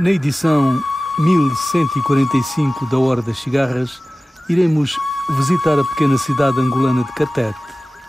Na edição 1145 da Hora das Cigarras, iremos visitar a pequena cidade angolana de Catete,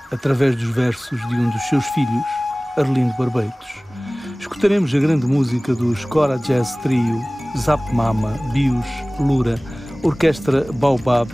através dos versos de um dos seus filhos, Arlindo Barbeitos. Escutaremos a grande música dos Cora Jazz Trio, Zap Mama, Bios, Lura, Orquestra Baobab,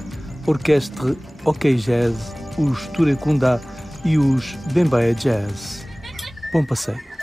Orquestra OK Jazz, os Turecunda e os Bembaia Jazz. Bom passeio.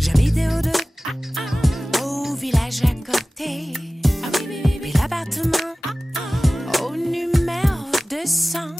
J'habitais au deux, ah, ah, au village à côté. Ah oui, oui, l'appartement ah, au numéro 200.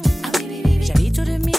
J'habite au 2000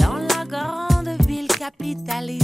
dans la grande ville capitale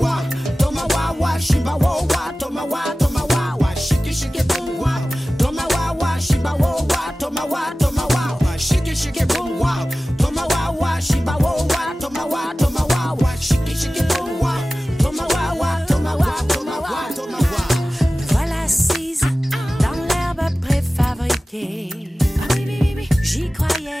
J'y croyais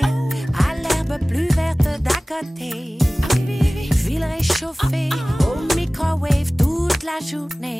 à l'herbe plus verte d'à côté. Ville réchauffée au microwave toute la journée.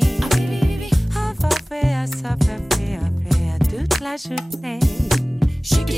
Ah, ah, ah, toute la journée. Shiki.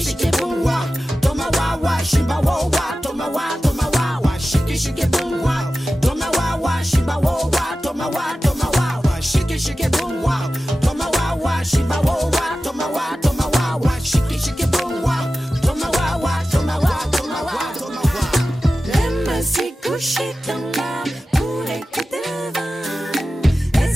Couché dans l'herbe pour écouter le vent.